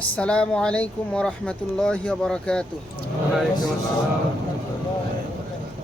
السلام عليكم ورحمة الله وبركاته.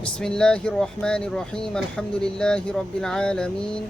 بسم الله الرحمن الرحيم. الحمد لله رب العالمين.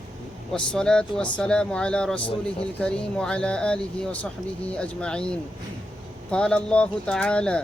والصلاة والسلام على رسوله الكريم وعلى آله وصحبه أجمعين. قال الله تعالى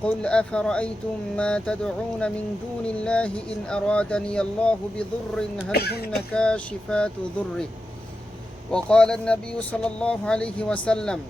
قل أفرأيتم ما تدعون من دون الله إن أرادني الله بضر هل هن كاشفات ضره؟ وقال النبي صلى الله عليه وسلم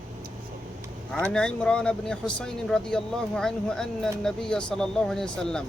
عن عمران بن حسين رضي الله عنه أن النبي صلى الله عليه وسلم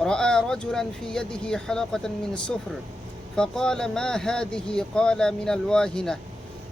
رأى رجلا في يده حلقة من صفر فقال ما هذه قال من الواهنة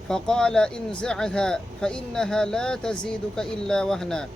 فقال انزعها فإنها لا تزيدك إلا وهنا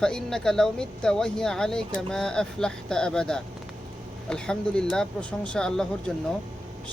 فإنك لو مت وهي عليك ما أفلحت أبدا الحمد لله প্রশংসা আল্লাহর জন্য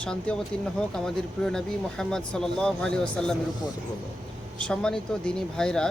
শান্তি অবতীর্ণ হোক আমাদের প্রিয় নবী মোহাম্মদ সাল্লাহ আলী আসাল্লামের উপর সম্মানিত দিনী ভাইরা,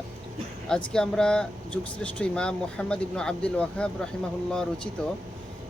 আজকে আমরা যুগশ্রেষ্ঠ ইমাম মোহাম্মদ ইবনু আব্দুল ওয়াহাব রাহিমাহুল্লাহ রচিত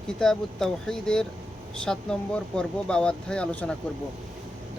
কিতাবুত তাওহিদের সাত নম্বর পর্ব বা অধ্যায় আলোচনা করব।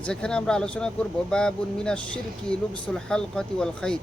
যেখানে আমরা আলোচনা করব বাবুন মিনা শিরকি লুবসুল হালকাতি ওয়াল খাইত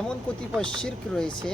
এমন কতিপয় শির্ক রয়েছে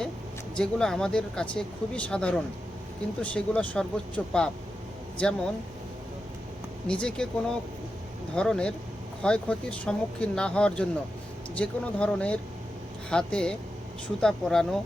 যেগুলো আমাদের কাছে খুবই সাধারণ, কিন্তু সেগুলো সর্বোচ্চ পাপ। যেমন, নিজেকে কোনো ধরনের ক্ষয়ক্ষতির সম্মুখীন না হওয়ার জন্য যে কোনো ধরনের হাতে সুতা পরানো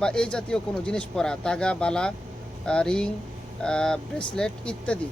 বা এই জাতীয় কোনো জিনিস পরা, তাগা, বালা রিং ব্রেসলেট ইত্যাদি,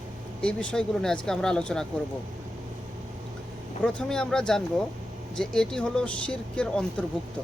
এই বিষয়গুলো নিয়ে আজকে আমরা আলোচনা করব। প্রথমে আমরা জানব যে এটি হলো শির্কের অন্তর্ভুক্ত।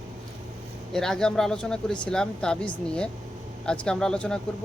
এর আগে আমরা আলোচনা করেছিলাম তাবিজ নিয়ে। আজকে আমরা আলোচনা করব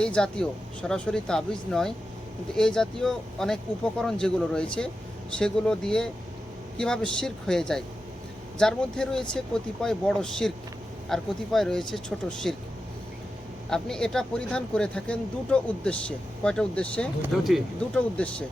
এই জাতীয়, সরাসরি তাবিজ নয়, কিন্তু এই জাতীয় অনেক উপকরণ যেগুলো রয়েছে সেগুলো দিয়ে কীভাবে শির্ক হয়ে যায়। যার মধ্যে রয়েছে কতিপয় বড় শির্ক আর কতিপয় রয়েছে ছোট শির্ক। আপনি এটা পরিধান করে থাকেন দুটো উদ্দেশ্যে। কয়টা উদ্দেশ্যে? দুটো। উদ্দেশ্যে।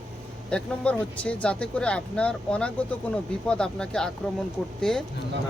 এক নম্বর হচ্ছে যাতে করে আপনার অনাগত কোনো বিপদ আপনাকে আক্রমণ করতে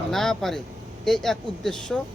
না পারে। এই এক উদ্দেশ্য।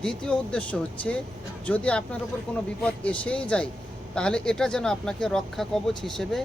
দ্বিতীয় উদ্দেশ্য হচ্ছে যদি আপনার উপর কোনো বিপদ এসেই যায় তাহলে এটা যেন আপনাকে রক্ষা কবচ হিসেবে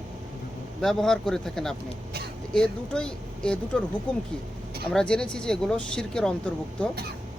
ব্যবহার করে থাকেন আপনি। এ দুটোই, এ দুটোর হুকুম কি? আমরা জেনেছি যে এগুলো শির্কের অন্তর্ভুক্ত।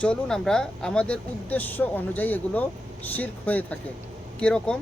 চলুন আমরা আমাদের উদ্দেশ্য অনুযায়ী এগুলো শির্ক হয়ে থাকে। কীরকম?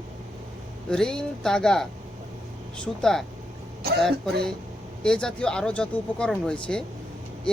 রিং তাগা, সুতা, তারপরে এ জাতীয় আরও যত উপকরণ রয়েছে,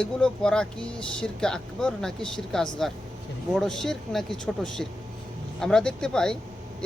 এগুলো পরা কি শিরকে আকবর নাকি শিরকে আসগার? বড় শির্ক নাকি ছোট শির্ক? আমরা দেখতে পাই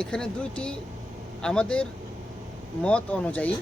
এখানে দুইটি আমাদের মত অনুযায়ী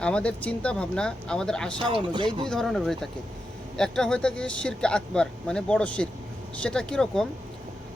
আমাদের চিন্তা ভাবনা আমাদের আশা অনুযায়ী দুই ধরনের হয়ে থাকে। একটা হয়ে থাকে শিরকে আকবর মানে বড় শির্ক সেটা কীরকম?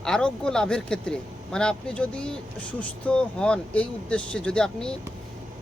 আরোগ্য লাভের ক্ষেত্রে মানে আপনি যদি সুস্থ হন এই উদ্দেশ্যে যদি আপনি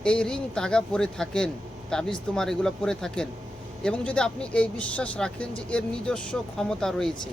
এই রিং তাগা পরে থাকেন তাবিজ তোমার এগুলো পরে থাকেন এবং যদি আপনি এই বিশ্বাস রাখেন যে এর নিজস্ব ক্ষমতা রয়েছে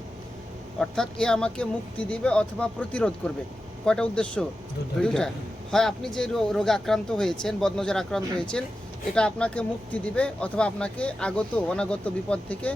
অর্থাৎ এ আমাকে মুক্তি দিবে অথবা প্রতিরোধ করবে। কয়টা উদ্দেশ্য? দুইটা। হয় আপনি যে রোগে আক্রান্ত হয়েছেন বদনজর আক্রান্ত হয়েছেন এটা আপনাকে মুক্তি দিবে অথবা আপনাকে আগত অনাগত বিপদ থেকে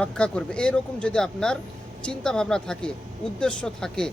রক্ষা করবে। এরকম যদি আপনার চিন্তা ভাবনা থাকে উদ্দেশ্য থাকে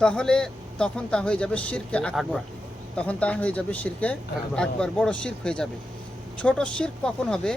তাহলে তখন তা হয়ে যাবে শিরকে আকবর। তখন তা হয়ে যাবে শিরকে আকবর। বড় শির্ক হয়ে যাবে। ছোট শির্ক কখন হবে?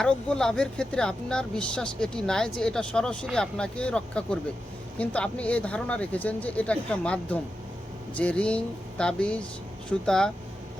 আরোগ্য লাভের ক্ষেত্রে আপনার বিশ্বাস এটি নাই যে এটা সরাসরি আপনাকে রক্ষা করবে। কিন্তু আপনি এই ধারণা রেখেছেন যে এটা একটা মাধ্যম। যে রিং তাবিজ সুতা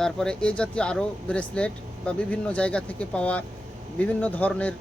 তারপরে এই জাতীয় আরও ব্রেসলেট বা বিভিন্ন জায়গা থেকে পাওয়া বিভিন্ন ধরনের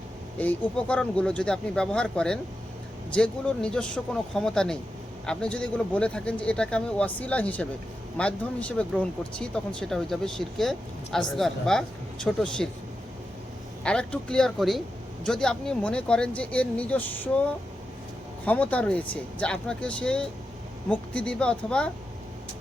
এই উপকরণগুলো যদি আপনি ব্যবহার করেন, যেগুলোর নিজস্ব কোনো ক্ষমতা নেই, আপনি যদি এগুলো বলে থাকেন যে এটাকে আমি ওয়াসিলা হিসেবে, মাধ্যম হিসেবে গ্রহণ করছি, তখন সেটা হয়ে যাবে শিরকে আসগার বা ছোট শির। আর একটু ক্লিয়ার করি, যদি আপনি মনে করেন যে এর নিজস্ব ক্ষমতা রয়েছে, যে আপনাকে সে মুক্তি দিবে অথবা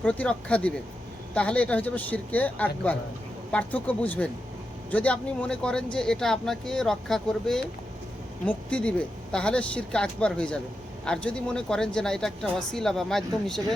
প্রতিরক্ষা দিবে তাহলে এটা হয়ে যাবে শিরকে আকবার। পার্থক্য বুঝবেন। যদি আপনি মনে করেন যে এটা আপনাকে রক্ষা করবে মুক্তি দিবে তাহলে শিরকে আকবার হয়ে যাবে। আর যদি মনে করেন যে না এটা একটা ওয়াসিলা বা মাধ্যম হিসেবে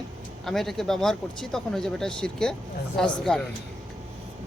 আমি এটাকে ব্যবহার করছি তখন হয়ে যাবে এটা শিরকে আসগার।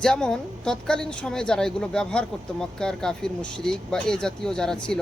যেমন তৎকালীন সময়ে যারা এগুলো ব্যবহার করতো মক্কার কাফির মুশরিক বা এ জাতীয় যারা ছিল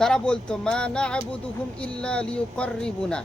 তারা বলতো মা না আবুদুহুম ইল্লা লিউকাররিবুনা।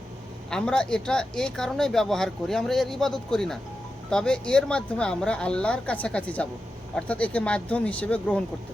আমরা এটা এ কারণেই ব্যবহার করি আমরা এর ইবাদত করি না। তবে এর মাধ্যমে আমরা আল্লাহর কাছাকাছি যাব। অর্থাৎ একে মাধ্যম হিসেবে গ্রহণ করতে।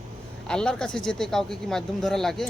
আল্লাহর কাছে যেতে কাউকে কি মাধ্যম ধরা লাগে?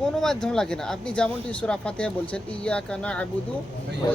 কোনো মাধ্যম লাগে না। আপনি যেমনটি সূরা ফাতিহা বলছেন ইয়া কানা আবুদু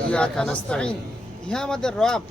ইয়া কানাস্তাইন ইহা আমাদের রব।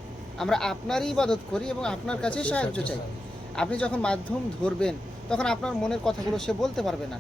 আমরা আপনারই ইবাদত করি এবং আপনার কাছে সাহায্য চাই। আপনি যখন মাধ্যম ধরবেন তখন আপনার মনের কথাগুলো সে বলতে পারবে না।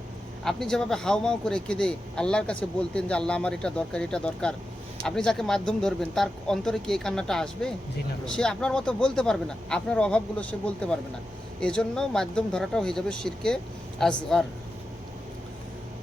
আপনি যেভাবে হাওমাও করে কেঁদে আল্লাহর কাছে বলতেন যে আল্লাহ আমার এটা দরকার এটা দরকার। আপনি যাকে মাধ্যম ধরবেন তার অন্তরে কি এই কান্নাটা আসবে? সে আপনার মতো বলতে পারবে না। আপনার অভাবগুলো সে বলতে পারবে না। এজন্য মাধ্যম ধরাটাও হয়ে যাবে শিরকে আসগার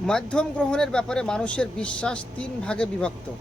মাধ্যম গ্রহণের ব্যাপারে মানুষের বিশ্বাস তিন ভাগে বিভক্ত।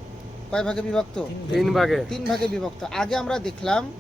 কয় ভাগে বিভক্ত? তিন ভাগে। তিন ভাগে। বিভক্ত। আগে আমরা দেখলাম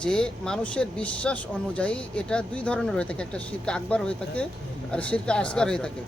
যে মানুষের বিশ্বাস অনুযায়ী এটা দুই ধরনের হয়ে থাকে। একটা শিরকে আকবার হয়ে থাকে আর শিরকে আসগার হয়ে থাকে।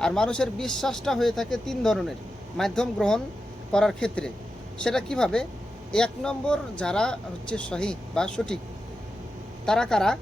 আর মানুষের বিশ্বাসটা হয়ে থাকে তিন ধরনের। মাধ্যম গ্রহণ করার ক্ষেত্রে, সেটা কীভাবে? এক নম্বর, যারা হচ্ছে সহি বা সঠিক, তারা কারা?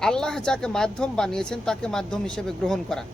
আল্লাহ যাকে মাধ্যম বানিয়েছেন, তাকে মাধ্যম হিসেবে গ্রহণ করা।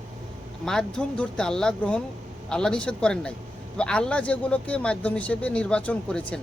মাধ্যম ধরতে আল্লাহ গ্রহণ, আল্লাহ নিষেধ করেন নাই। তো আল্লাহ যেগুলোকে মাধ্যম হিসেবে নির্বাচন করেছেন,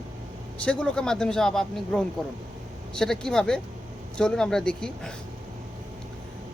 সেগুলোকে মাধ্যম হিসেবে আপনি গ্রহণ করুন। সেটা কীভাবে? চলুন আমরা দেখি।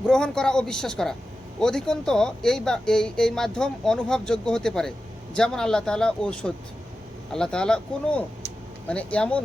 গ্রহণ করা ও বিশ্বাস করা। অধিকন্ত এই বা, এই এই মাধ্যম অনুভবযোগ্য হতে পারে, যেমন আল্লাহ তাআলা ঔষধ। আল্লাহ তাআলা কোনো মানে এমন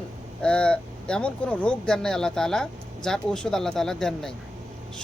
এমন কোনো রোগ দেন নাই আল্লাহ তাআলা যার ঔষধ আল্লাহ তাআলা দেন নাই।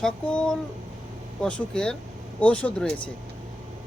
সকল অসুখের ঔষধ রয়েছে।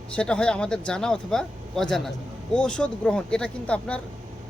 সেটা হয় আমাদের জানা অথবা অজানা। ঔষধ গ্রহণ এটা কিন্তু আপনার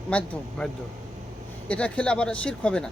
মাধ্যম। মাধ্যম। এটা খেলে আবার শির্ক হবে না।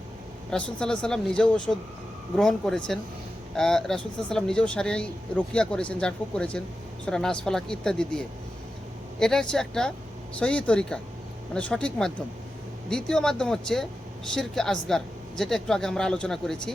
রাসুল সাল্লাহ সাল্লাম নিজেও ওষুধ গ্রহণ করেছেন। রাসুল সাল্লাম নিজেও সারিয়াই রকিয়া করেছেন ঝাড়ফুঁক করেছেন সোরা নাস ফালাক ইত্যাদি দিয়ে। এটা হচ্ছে একটা সহি তরিকা। মানে সঠিক মাধ্যম। দ্বিতীয় মাধ্যম হচ্ছে শিরকে আসগার, যেটা একটু আগে আমরা আলোচনা করেছি,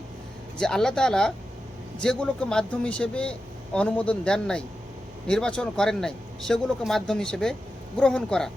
যে আল্লাহ তাআলা যেগুলোকে মাধ্যম হিসেবে অনুমোদন দেন নাই, নির্বাচন করেন নাই, সেগুলোকে মাধ্যম হিসেবে গ্রহণ করা।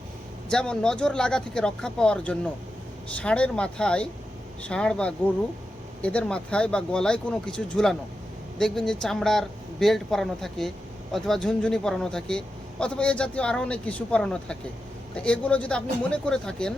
যেমন নজর লাগা থেকে রক্ষা পাওয়ার জন্য ষাঁড়ের মাথায় ষাঁড় বা গরু, এদের মাথায় বা গলায় কোনো কিছু ঝুলানো। দেখবেন যে চামড়ার বেল্ট পরানো থাকে, অথবা ঝুনঝুনি পরানো থাকে, অথবা এ জাতীয় আরও অনেক কিছু পরানো থাকে। এগুলো যদি আপনি মনে করে থাকেন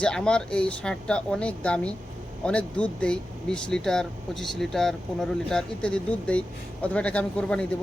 যে আমার এই ষাঁড়টা অনেক দামি, অনেক দুধ দেই, বিশ লিটার, পঁচিশ লিটার, পনেরো লিটার ইত্যাদি দুধ দেই, অথবা এটাকে আমি কোরবানি দেব।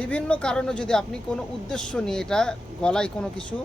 বিভিন্ন কারণে যদি আপনি কোনো উদ্দেশ্য নিয়ে এটা গলায় কোনো কিছু,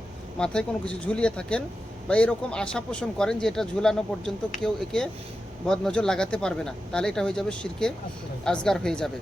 মাথায় কোনো কিছু ঝুলিয়ে থাকেন বা এরকম আশা পোষণ করেন যে এটা ঝুলানো পর্যন্ত কেউ একে বদনজর লাগাতে পারবে না, তাহলে এটা হয়ে যাবে শিরকে আজগার হয়ে যাবে।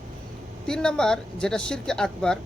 তিন নাম্বার, যেটা শিরকে আকবার,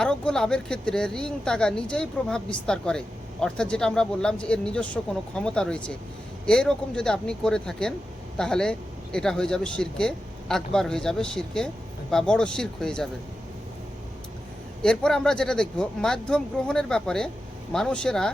আরোগ্য লাভের ক্ষেত্রে রিং তাগা নিজেই প্রভাব বিস্তার করে। অর্থাৎ যেটা আমরা বললাম যে এর নিজস্ব কোনো ক্ষমতা রয়েছে। এই রকম যদি আপনি করে থাকেন, তাহলে এটা হয়ে যাবে শিরকে, আকবার হয়ে যাবে শিরকে বা বড় শির্ক হয়ে যাবে। এরপর আমরা যেটা দেখব, মাধ্যম গ্রহণের ব্যাপারে মানুষেরা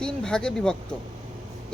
তিন ভাগে বিভক্ত।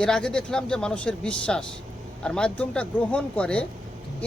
এর আগে দেখলাম যে মানুষের বিশ্বাস আর মাধ্যমটা গ্রহণ করে,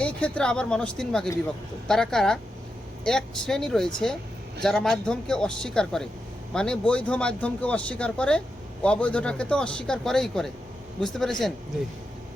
এই ক্ষেত্রে আবার মানুষ তিন ভাগে বিভক্ত। তারা কারা? এক শ্রেণি রয়েছে যারা মাধ্যমকে অস্বীকার করে। মানে বৈধ মাধ্যমকে অস্বীকার করে অবৈধটাকে তো অস্বীকার করেই করে। বুঝতে পেরেছেন?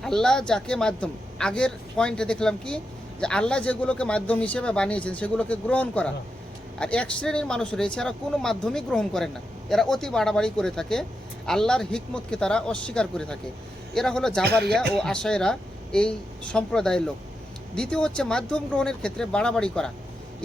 আল্লাহ যাকে মাধ্যম আগের পয়েন্টে দেখলাম কি যে আল্লাহ যেগুলোকে মাধ্যম হিসেবে বানিয়েছেন সেগুলোকে গ্রহণ করা। আর এক শ্রেণির মানুষ রয়েছে এরা কোনো মাধ্যমই গ্রহণ করেন না। এরা অতি বাড়াবাড়ি করে থাকে আল্লাহর হিকমতকে তারা অস্বীকার করে থাকে। এরা হলো জাবারিয়া ও আশায়রা এই সম্প্রদায়ের লোক। দ্বিতীয় হচ্ছে মাধ্যম গ্রহণের ক্ষেত্রে বাড়াবাড়ি করা।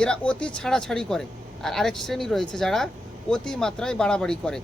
এরা অতি ছাড়াছাড়ি করে। আর আরেক শ্রেণি রয়েছে যারা অতি মাত্রায় বাড়াবাড়ি করে।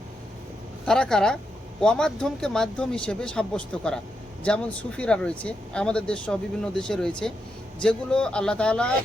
তারা কারা? অমাধ্যমকে মাধ্যম হিসেবে সাব্যস্ত করা। যেমন সুফিরা রয়েছে, আমাদের দেশ সহ বিভিন্ন দেশে রয়েছে, যেগুলো আল্লাহ তাআলা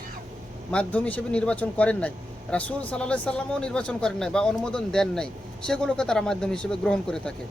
মাধ্যম হিসেবে নির্বাচন করেন নাই। রাসুল সাল্লাহ সাল্লামও নির্বাচন করেন নাই বা অনুমোদন দেন নাই। সেগুলোকে তারা মাধ্যম হিসেবে গ্রহণ করে থাকে।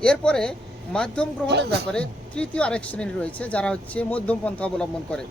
এরপরে মাধ্যম গ্রহণের ব্যাপারে তৃতীয় আরেক শ্রেণি রয়েছে, যারা হচ্ছে মধ্যম পন্থা অবলম্বন করে।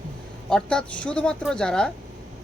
অর্থাৎ শুধুমাত্র যারা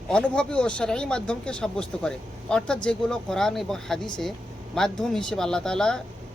অনুভবী ও সারাই মাধ্যমকে সাব্যস্ত করে। অর্থাৎ যেগুলো কোরআন এবং হাদিসে মাধ্যম হিসেবে আল্লাহ তাআলা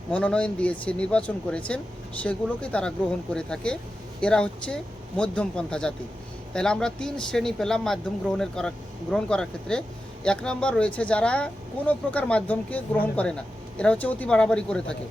মনোনয়ন দিয়েছে নির্বাচন করেছেন, সেগুলোকে তারা গ্রহণ করে থাকে। এরা হচ্ছে মধ্যম পন্থা জাতি। তাহলে আমরা তিন শ্রেণি পেলাম মাধ্যম গ্রহণের করা গ্রহণ করার ক্ষেত্রে। এক নম্বর রয়েছে যারা কোনো প্রকার মাধ্যমকে গ্রহণ করে না। এরা হচ্ছে অতি বাড়াবাড়ি করে থাকে,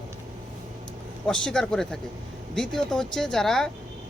অস্বীকার করে থাকে। দ্বিতীয়ত হচ্ছে যারা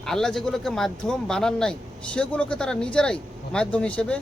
আল্লাহ যেগুলোকে মাধ্যম বানান নাই, সেগুলোকে তারা নিজেরাই মাধ্যম হিসেবে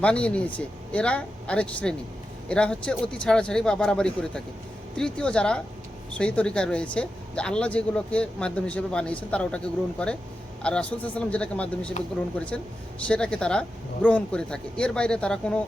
বানিয়ে নিয়েছে। এরা আরেক শ্রেণি। এরা হচ্ছে অতি ছাড়াছাড়ি বা বাড়াবাড়ি করে থাকে। তৃতীয় যারা সহি তরিকায় রয়েছে, যে আল্লাহ যেগুলোকে মাধ্যম হিসেবে বানিয়েছেন, তারা ওটাকে গ্রহণ করে। আর রাসুল সাল্লাম যেটাকে মাধ্যম হিসেবে গ্রহণ করেছেন, সেটাকে তারা গ্রহণ করে থাকে। এর বাইরে তারা কোনো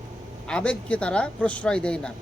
আবেগকে তারা প্রশ্রয় দেয় না।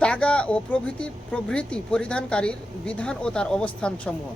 তাগা ও প্রভৃতি প্রভৃতি পরিধানকারীর বিধান ও তার অবস্থান সমূহ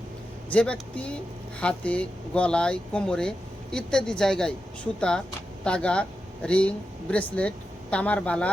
যে ব্যক্তি হাতে, গলায়, কোমরে ইত্যাদি জায়গায় সুতা, তাগা রিং ব্রেসলেট তামার বালা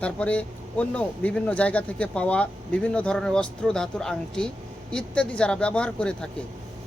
তারপরে অন্য বিভিন্ন জায়গা থেকে পাওয়া বিভিন্ন ধরনের অস্ত্র ধাতুর আংটি ইত্যাদি যারা ব্যবহার করে থাকে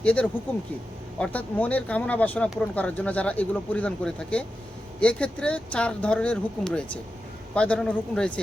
এদের হুকুম কি? অর্থাৎ মনের কামনা বাসনা পূরণ করার জন্য যারা এগুলো পরিধান করে থাকে এক্ষেত্রে চার ধরনের হুকুম রয়েছে। কয় ধরনের হুকুম রয়েছে?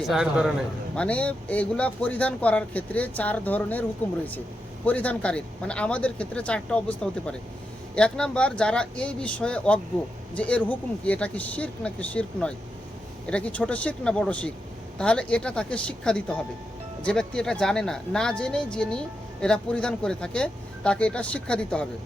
মানে এগুলা পরিধান করার ক্ষেত্রে চার ধরনের হুকুম রয়েছে। পরিধানকারীর মানে আমাদের ক্ষেত্রে চারটা অবস্থা হতে পারে। এক নাম্বার, যারা এই বিষয়ে অজ্ঞ যে এর হুকুম কি, এটা কি শির্ক নাকি শির্ক নয়? এটা কি ছোট শিখ না বড় শিখ তাহলে এটা তাকে শিক্ষা দিতে হবে। যে ব্যক্তি এটা জানে না না জেনে যিনি এটা পরিধান করে থাকে, তাকে এটা শিক্ষা দিতে হবে।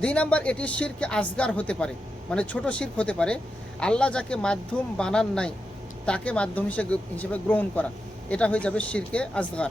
দুই নাম্বার, এটি শিরকে আসগার হতে পারে মানে ছোট শির্ক হতে পারে। আল্লাহ যাকে মাধ্যম বানান নাই, তাকে মাধ্যম হিসেবে হিসেবে গ্রহণ করা, এটা হয়ে যাবে শিরকে আসগার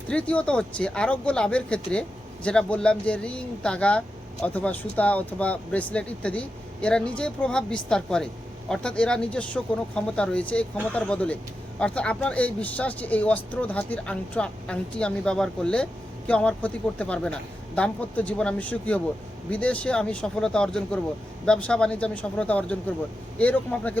তৃতীয়ত হচ্ছে, আরোগ্য লাভের ক্ষেত্রে যেটা বললাম যে রিং, তাগা অথবা সুতা অথবা ব্রেসলেট ইত্যাদি, এরা নিজেই প্রভাব বিস্তার করে। অর্থাৎ এরা নিজস্ব কোনো ক্ষমতা রয়েছে এই ক্ষমতার বদলে। অর্থাৎ আপনার এই বিশ্বাস যে এই অস্ত্র ধাতির আংট, আংটি আমি ব্যবহার করলে কেউ আমার ক্ষতি করতে পারবে না। দাম্পত্য জীবন আমি সুখী হব। বিদেশে আমি সফলতা অর্জন করব। ব্যবসা, বাণিজ্যে আমি সফলতা অর্জন করব। এরকম আপনাকে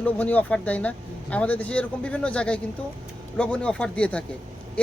লোভনীয় অফার দেয় না। আমাদের দেশে এরকম বিভিন্ন জায়গায় কিন্তু লোভনীয় অফার দিয়ে থাকে।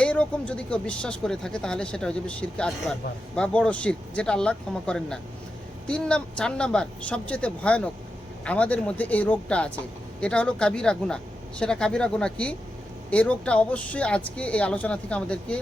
এইরকম যদি কেউ বিশ্বাস করে থাকে, তাহলে সেটা হয়ে যাবে শিরকে আকবার বা বড় শির যেটা আল্লাহ ক্ষমা করেন না। তিন নাম, চার নাম্বার, সবচেয়ে ভয়ানক আমাদের মধ্যে এই রোগটা আছে। এটা হলো কাবিরা গুণা সেটা কাবিরা গুণা কি? এই রোগটা অবশ্যই আজকে এই আলোচনা থেকে আমাদেরকে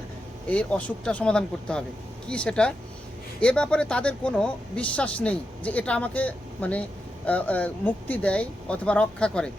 এর অসুখটা সমাধান করতে হবে। কি সেটা? এ ব্যাপারে তাদের কোনো বিশ্বাস নেই যে এটা আমাকে মানে মুক্তি দেয় অথবা রক্ষা করে।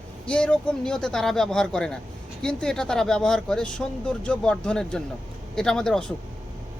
এরকম নিয়তে তারা ব্যবহার করে না। কিন্তু এটা তারা ব্যবহার করে সৌন্দর্য বর্ধনের জন্য। এটা আমাদের অসুখ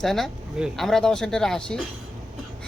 তাই না? আমরা দাওয়া সেন্টারে আসি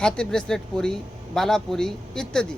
হাতে ব্রেসলেট পরি বালা পরি ইত্যাদি।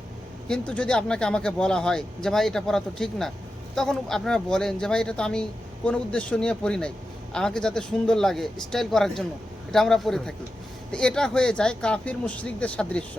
কিন্তু যদি আপনাকে আমাকে বলা হয় যে ভাই এটা পরা তো ঠিক না তখন আপনারা বলেন যে ভাই এটা তো আমি কোনো উদ্দেশ্য নিয়ে পড়ি নাই। আমাকে যাতে সুন্দর লাগে স্টাইল করার জন্য এটা আমরা পরে থাকি। তো এটা হয়ে যায় কাফির মুশরিকদের সাদৃশ্য।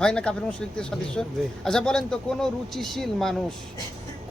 হয় না কাফির মুশরিকদের সাদৃশ্য? আচ্ছা বলেন তো কোনো রুচিশীল মানুষ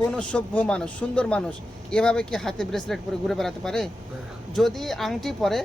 কোনো সভ্য মানুষ সুন্দর মানুষ এভাবে কি হাতে ব্রেসলেট পরে ঘুরে বেড়াতে পারে? যদি আংটি পরে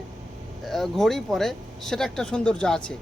ঘড়ি পরে সেটা একটা সৌন্দর্য আছে।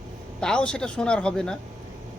তাও সেটা সোনার হবে না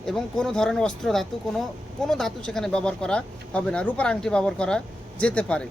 এবং কোনো ধরনের অস্ত্র ধাতু কোনো কোনো ধাতু সেখানে ব্যবহার করা হবে না। রূপার আংটি ব্যবহার করা যেতে পারে।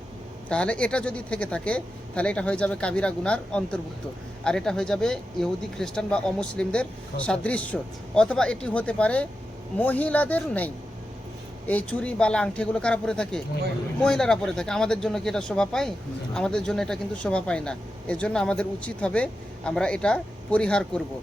তাহলে এটা যদি থেকে থাকে তাহলে এটা হয়ে যাবে কাবিরা গুনার অন্তর্ভুক্ত। আর এটা হয়ে যাবে ইহুদি খ্রিস্টান বা অমুসলিমদের সাদৃশ্য। অথবা এটি হতে পারে মহিলাদের নেই। এই চুরি, বালা আংটিগুলো কারা পরে থাকে? মহিলারা পরে থাকে। আমাদের জন্য কি এটা শোভা পায়? আমাদের জন্য এটা কিন্তু শোভা পায় না। এর জন্য আমাদের উচিত হবে আমরা এটা পরিহার করব।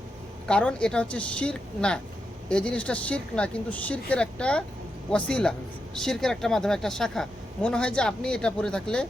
কারণ এটা হচ্ছে শির্ক না। এই জিনিসটা শির্ক না, কিন্তু শির্কের একটা ওয়াসিলা, শির্কের একটা মাধ্যমে, একটা শাখা। মনে হয় যে আপনি এটা পরে থাকলে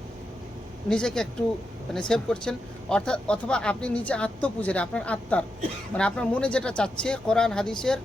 নিজেকে একটু মানে সেভ করছেন। অর্থাৎ অথবা আপনি নিজে আত্মপূজারে, আপনার আত্মার। মানে আপনার মনে যেটা চাচ্ছে, কোরআন, হাদিসের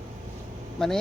মানে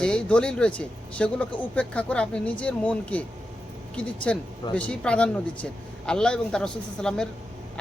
যেই দলিল রয়েছে সেগুলোকে উপেক্ষা করে আপনি নিজের মনকে কি দিচ্ছেন? বেশি প্রাধান্য দিচ্ছেন। আল্লাহ এবং তার রসুল সাল্লামের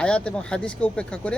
আয়াত এবং হাদিসকে উপেক্ষা করে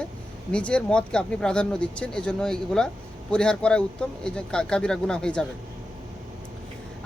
নিজের মতকে আপনি প্রাধান্য দিচ্ছেন। এই জন্য এগুলা পরিহার করাই উত্তম। এই যে কাবিরা গুণা হয়ে যাবে।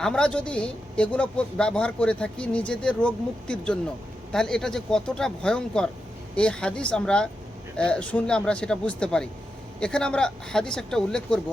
আমরা যদি এগুলো ব্যবহার করে থাকি নিজেদের রোগ মুক্তির জন্য তাহলে এটা যে কতটা ভয়ঙ্কর এই হাদিস আমরা শুনলে আমরা সেটা বুঝতে পারি। এখানে আমরা হাদিস একটা উল্লেখ করব।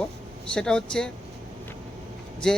সেটা হচ্ছে যে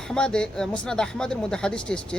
আহমাদে মুসনাদ আহমাদের মধ্যে হাদিসটি এসছে।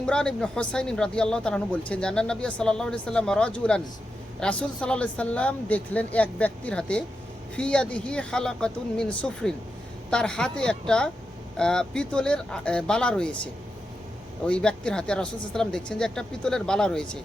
ইমরান ইবনে হোসাইন রাদি আল্লাহ তালানু বলছেন জান্নান নবী সাল্লাহ সাল্লাম রাজুলান, রাসুল সাল্লাহ সাল্লাম দেখলেন এক ব্যক্তির হাতে ফিয়াদিহি হালাকাতুন মিন সুফরিন, তার হাতে একটা পিতলের বালা রয়েছে। ওই ব্যক্তির হাতে রাসুল সাল্লাম দেখছেন যে একটা পিতলের বালা রয়েছে।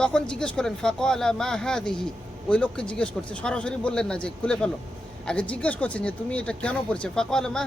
তখন জিজ্ঞেস করেন ফাঁকা আলা মা হা দিহি ওই লোককে জিজ্ঞেস করছে, সরাসরি বললেন না যে, খুলে ফেলো। আগে জিজ্ঞেস করছেন যে তুমি এটা কেন পড়ছে? ফাঁকা আলা মা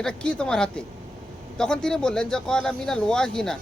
এটা কি তোমার হাতে? তখন তিনি বললেন যে কয়লা মিনাল ওয়াহিনা।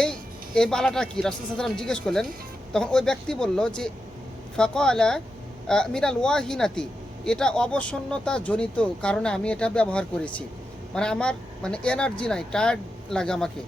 এই এই বালাটা কি? রাসুল সাল্লাম জিজ্ঞেস করলেন, তখন ওই ব্যক্তি বলল যে ফাঁকা মিনাল ওয়াহিনাতি, এটা অবসন্নতা জনিত কারণে আমি এটা ব্যবহার করেছি। মানে আমার মানে এনার্জি নাই টায়ার্ড লাগে আমাকে,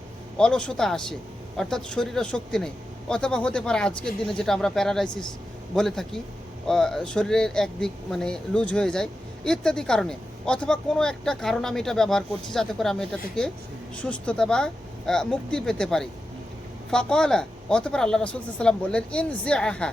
অলসতা আসে, অর্থাৎ শরীরে শক্তি নেই। অথবা হতে পারে আজকের দিনে যেটা আমরা প্যারালাইসিস বলে থাকি শরীরের একদিক মানে লুজ হয়ে যায় ইত্যাদি কারণে। অথবা কোনো একটা কারণ আমি এটা ব্যবহার করছি যাতে করে আমি এটা থেকে সুস্থতা বা মুক্তি পেতে পারি। ফাকলা অথবা আল্লাহ রসুল সাল্লাম বললেন, ইন জে আহা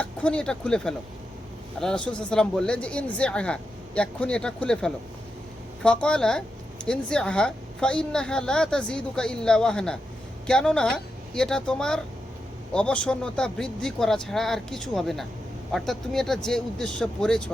এক্ষুনি এটা খুলে ফেলো। আল্লাহ রসুল সাল্লাম বললেন যে, ইন জে আহা এক্ষুনি এটা খুলে ফেলো। ফকলা, ইন জে আহা ফাইন্নাহা লা কেননা এটা তোমার অবসন্নতা বৃদ্ধি করা ছাড়া আর কিছু হবে না। অর্থাৎ তুমি এটা যে উদ্দেশ্য পড়েছ,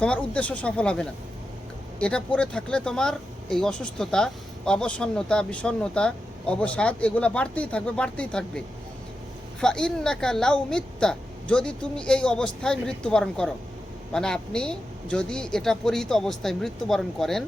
তোমার উদ্দেশ্য সফল হবে না। এটা পড়ে থাকলে তোমার এই অসুস্থতা, অবসন্নতা বিষণ্ণতা অবসাদ এগুলো বাড়তেই থাকবে বাড়তেই থাকবে। ফাইন্নাকা লাউ মিথ্যা যদি তুমি এই অবস্থায় মৃত্যুবরণ করো। মানে আপনি যদি এটা পরিহিত অবস্থায় মৃত্যুবরণ করেন,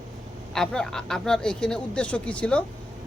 আপনার আপনার এখানে উদ্দেশ্য কি ছিল?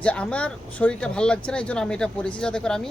যে আমার শরীরটা ভালো লাগছে না এই জন্য আমি এটা পড়েছি, যাতে করে আমি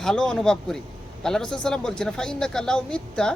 ভালো অনুভব করি। আল্লাহ রসুল সাল্লাম বলছেন ফাইন্নাকা লাউ মিথ্যা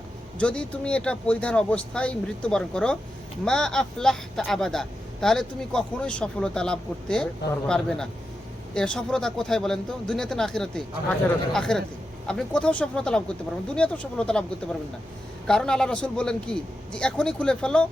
যদি তুমি এটা পরিধান অবস্থায় মৃত্যুবরণ করো মা আফলাহ আবাদা তাহলে তুমি কখনোই সফলতা লাভ করতে পারবে না। এর সফলতা কোথায় বলেন তো? দুনিয়াতে না আখেরাতে? আখেরাতে। আখেরাতে। আপনি কোথাও সফলতা লাভ করতে পারবেন দুনিয়াতেও সফলতা লাভ করতে পারবেন না। কারণ আল্লাহ রসুল বলেন কি? যে এখনই খুলে ফেলো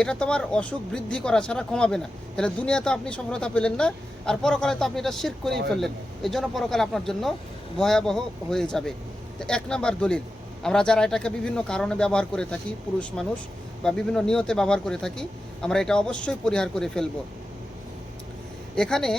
এটা তোমার অসুখ বৃদ্ধি করা ছাড়া কমাবে না। তাহলে দুনিয়াতে আপনি সফলতা পেলেন না আর পরকালে তো আপনি এটা শির করেই ফেললেন। এই জন্য পরকালে আপনার জন্য ভয়াবহ হয়ে যাবে। তো এক নাম্বার দলিল, আমরা যারা এটাকে বিভিন্ন কারণে ব্যবহার করে থাকি, পুরুষ মানুষ বা বিভিন্ন নিয়তে ব্যবহার করে থাকি, আমরা এটা অবশ্যই পরিহার করে ফেলব। এখানে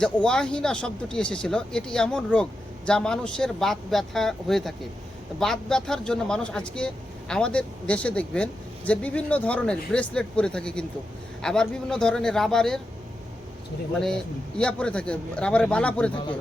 যে ওয়াহিনা শব্দটি এসেছিল, এটি এমন রোগ যা মানুষের বাত ব্যথা হয়ে থাকে। বাত ব্যথার জন্য মানুষ আজকে আমাদের দেশে দেখবেন যে বিভিন্ন ধরনের ব্রেসলেট পরে থাকে কিন্তু। আবার বিভিন্ন ধরনের রাবারের মানে ইয়া পরে থাকে, রাবারের বালা পরে থাকে।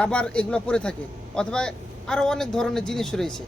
রাবার এগুলো পরে থাকে। অথবা আরও অনেক ধরনের জিনিস রয়েছে।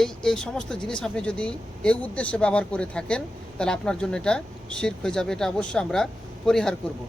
এই এই সমস্ত জিনিস আপনি যদি এই উদ্দেশ্যে ব্যবহার করে থাকেন তাহলে আপনার জন্য এটা শির্ক হয়ে যাবে এটা অবশ্যই আমরা পরিহার করব।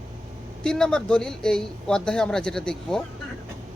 তিন নম্বর দলিল এই অধ্যায়ে আমরা যেটা দেখব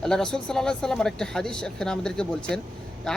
আল্লাহ রসুল সাল্লাহ সাল্লাম আর একটা হাদিস এখানে আমাদেরকে বলছেন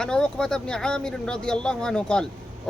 আন ওকবাত আপনি আমির রদি আল্লাহ কল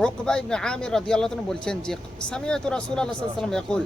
ওকবা ইবনে আমির রদি আল্লাহ বলছেন যে সামিয়াত রাসুল আল্লাহ সাল্লাম একুল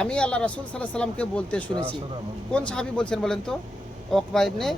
আমি আল্লাহ রাসুল সাল্লাহ সাল্লামকে বলতে শুনেছি। কোন সাহাবি বলছেন বলেন তো? ওকবা ইবনে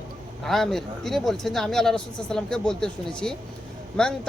আমির। তিনি বলছেন যে আমি আল্লাহ রাসূল সাল্লামকে বলতে শুনেছি মান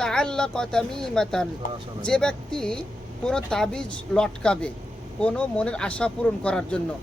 যে ব্যক্তি কোনো তাবিজ লটকাবে কোনো মনের আশা পূরণ করার জন্য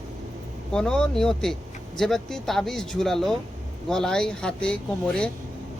কোনো নিয়তে যে ব্যক্তি তাবিজ ঝুলালো গলায় হাতে কোমরে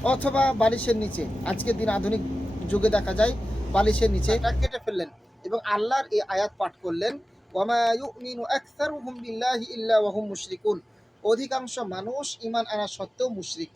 অথবা বালিশের নিচে আজকের দিন আধুনিক যুগে দেখা যায় বালিশের নিচে এটা কেটে ফেললেন। এবং আল্লাহর এই আয়াত পাঠ করলেন ওয়ামা ইউমিনু আকসারুহুম বিল্লাহি ইল্লা ওয়া হুম মুশরিকুন অধিকাংশ মানুষ ইমান আনা সত্ত্বেও মুশরিক।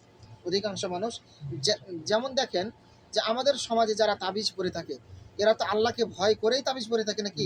অধিকাংশ মানুষ যেমন দেখেন যে আমাদের সমাজে যারা তাবিজ পরে থাকে এরা তো আল্লাহকে ভয় করেই তাবিজ পরে থাকে নাকি?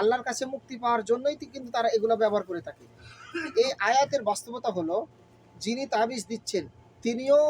আল্লাহর কাছে মুক্তি পাওয়ার জন্যই তো কিন্তু তারা এগুলো ব্যবহার করে থাকে। এই আয়াতের বাস্তবতা হলো যিনি তাবিজ দিচ্ছেন তিনিও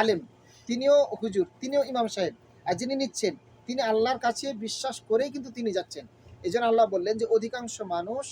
আলেম তিনিও হুজুর তিনিও ইমাম সাহেব আর যিনি নিচ্ছেন তিনি আল্লাহর কাছে বিশ্বাস করেই কিন্তু তিনি যাচ্ছেন। এই জন্য আল্লাহ বললেন যে অধিকাংশ মানুষ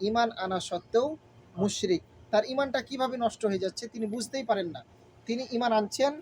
ইমান আনা সত্ত্বেও মুশরিক তার ইমানটা কীভাবে নষ্ট হয়ে যাচ্ছে তিনি বুঝতেই পারেন না। তিনি ইমান আনছেন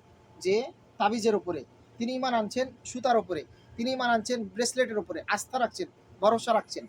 যে তাবিজের উপরে তিনি ইমান আনছেন সুতার উপরে তিনি ইমান আনছেন ব্রেসলেটের উপরে আস্থা রাখছেন ভরসা রাখছেন।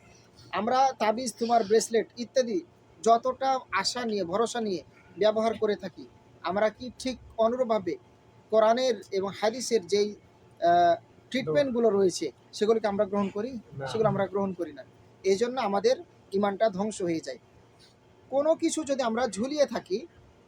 আমরা তাবিজ তোমার ব্রেসলেট ইত্যাদি যতটা আশা নিয়ে ভরসা নিয়ে ব্যবহার করে থাকি আমরা কি ঠিক অনুরূপভাবে কোরআনের এবং হাদিসের যেই ট্রিটমেন্টগুলো রয়েছে সেগুলোকে আমরা গ্রহণ করি? সেগুলো আমরা গ্রহণ করি না। এই জন্য আমাদের ইমানটা ধ্বংস হয়ে যায়। কোনো কিছু যদি আমরা ঝুলিয়ে থাকি,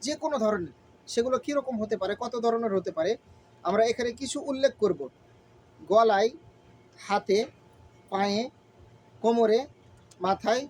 যে কোনো ধরনের, সেগুলো কীরকম হতে পারে, কত ধরনের হতে পারে, আমরা এখানে কিছু উল্লেখ করব। গলায়, হাতে, পায়ে, কোমরে, মাথায়,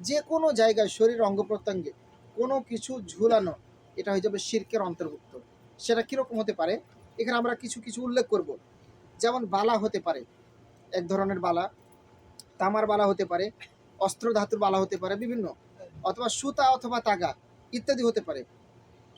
যে কোনো জায়গায় শরীর অঙ্গ প্রত্যঙ্গে কোনো কিছু ঝুলানো, এটা হয়ে যাবে শির্কের অন্তর্ভুক্ত। সেটা কীরকম হতে পারে? এখানে আমরা কিছু কিছু উল্লেখ করব। যেমন বালা হতে পারে, এক ধরনের বালা, তামার বালা হতে পারে অস্ত্র ধাতুর বালা হতে পারে, বিভিন্ন অথবা সুতা অথবা তাগা ইত্যাদি হতে পারে।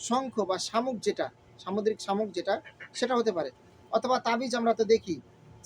শঙ্খ বা শামুক যেটা সামুদ্রিক শামুক যেটা সেটা হতে পারে। অথবা তাবিজ আমরা তো দেখি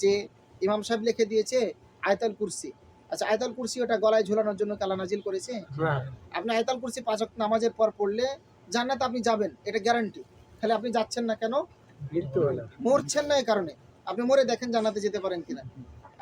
যে ইমাম সাহেব লিখে দিয়েছে আয়তাল কুরসি। আচ্ছা আয়তাল কুরসি ওটা গলায় ঝুলানোর জন্য কালা নাজিল করেছে? আপনি আয়তাল কুরসি পাঁচ নামাজের পর পড়লে জান্নাতে আপনি যাবেন এটা গ্যারান্টি তাহলে আপনি যাচ্ছেন না কেন? মরছেন না এই কারণে। আপনি মরে দেখেন জান্নাতে যেতে পারেন কিনা।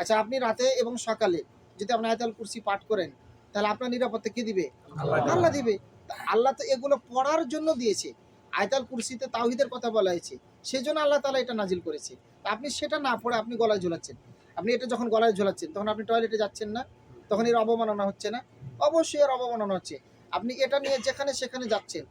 আচ্ছা আপনি রাতে এবং সকালে যদি আপনি আয়তাল কুরসি পাঠ করেন তাহলে আপনার নিরাপত্তা কে দিবে? আল্লাহ আল্লাহ দিবে। আল্লাহ তো এগুলো পড়ার জন্য দিয়েছে। আয়তাল কুরসিতে তাওহিদের কথা বলা হয়েছে। সেই জন্য আল্লাহ তালা এটা নাজিল করেছে। তা আপনি সেটা না পড়ে আপনি গলায় ঝোলাচ্ছেন। আপনি এটা যখন গলায় ঝোলাচ্ছেন তখন আপনি টয়লেটে যাচ্ছেন না। তখন এর অবমাননা হচ্ছে না। অবশ্যই এর অবমাননা হচ্ছে। আপনি এটা নিয়ে যেখানে সেখানে যাচ্ছেন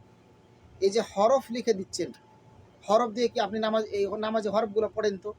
এই যে হরফ লিখে দিচ্ছেন হরফ দিয়ে কি আপনি নামাজ এই নামাজে হরফগুলো পড়েন তো?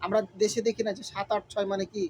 আমরা দেশে দেখি না যে সাত আট ছয় মানে কি?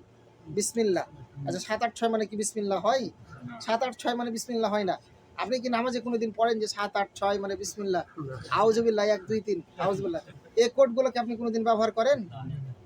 বিসমিল্লা আচ্ছা সাত আট ছয় মানে কি বিসমিল্লা হয়? সাত আট ছয় মানে বিসমিল্লা হয় না। আপনি কি নামাজে কোনোদিন পড়েন যে সাত আট ছয় মানে বিসমিল্লা আউজবিল্লাহ এক, দুই, তিন আউজবিল্লাহ এই কোডগুলোকে আপনি কোনোদিন ব্যবহার করেন?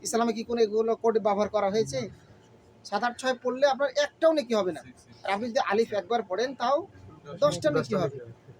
ইসলামে কি কোনো এগুলো কোড ব্যবহার করা হয়েছে? সাত আট ছয় পড়লে আপনার একটাও নাকি হবে না। আর আপনি যদি আলিফ একবার পড়েন, তাও দশটা নাকি হবে।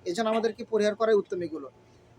এই জন্য আমাদেরকে পরিহার করাই উত্তম এগুলো।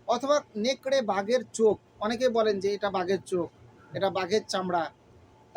অথবা নেকড়ে বাঘের চোখ। অনেকে বলেন যে এটা বাঘের চোখ, এটা বাঘের চামড়া।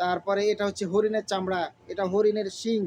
তারপরে এটা হচ্ছে হরিণের চামড়া, এটা হরিণের শিং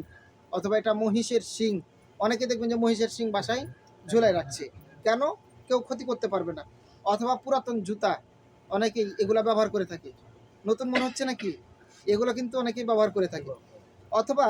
অথবা এটা মহিষের শিং। অনেকে দেখবেন যে মহিষের শিং বাসায় ঝুলাই রাখছে। কেন? কেউ ক্ষতি করতে পারবে না। অথবা পুরাতন জুতা অনেকেই এগুলা ব্যবহার করে থাকে। নতুন মনে হচ্ছে নাকি? এগুলো কিন্তু অনেকেই ব্যবহার করে থাকে। অথবা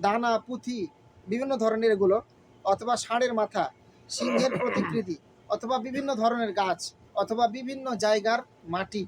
দানা, পুঁথি, বিভিন্ন ধরনের এগুলো, অথবা ষাঁড়ের মাথা, সিংহের প্রতিকৃতি, অথবা বিভিন্ন ধরনের গাছ, অথবা বিভিন্ন জায়গার মাটি,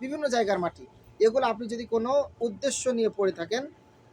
বিভিন্ন জায়গার মাটি। এগুলো আপনি যদি কোনো উদ্দেশ্য নিয়ে পড়ে থাকেন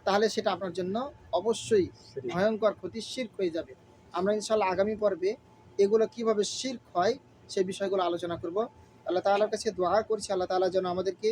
তাহলে সেটা আপনার জন্য অবশ্যই ভয়ঙ্কর ক্ষতি শির্ক হয়ে যাবে। আমরা ইনশাল্লাহ আগামী পর্বে এগুলো কীভাবে শির্ক হয় সেই বিষয়গুলো আলোচনা করব। আল্লাহ তাআলার কাছে দোয়া করছি আল্লাহ তাআলা যেন আমাদেরকে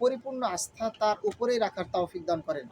পরিপূর্ণ আস্থা তার উপরেই রাখার তৌফিক দান করেন।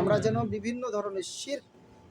আমরা যেন বিভিন্ন ধরনের শির্ক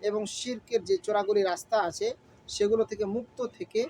এবং শির্কের যে চোরাগুলি রাস্তা আছে সেগুলো থেকে মুক্ত থেকে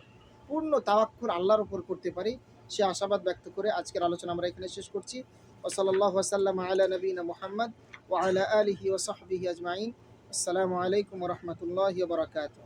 পূর্ণ তাওয়াক্কুর আল্লাহর উপর করতে পারি সে আশাবাদ ব্যক্ত করে আজকের আলোচনা আমরা এখানে শেষ করছি। وصلى الله وسلم على نبينا محمد وعلى آله وصحبه أجمعين. السلام عليكم ورحمة الله وبركاته.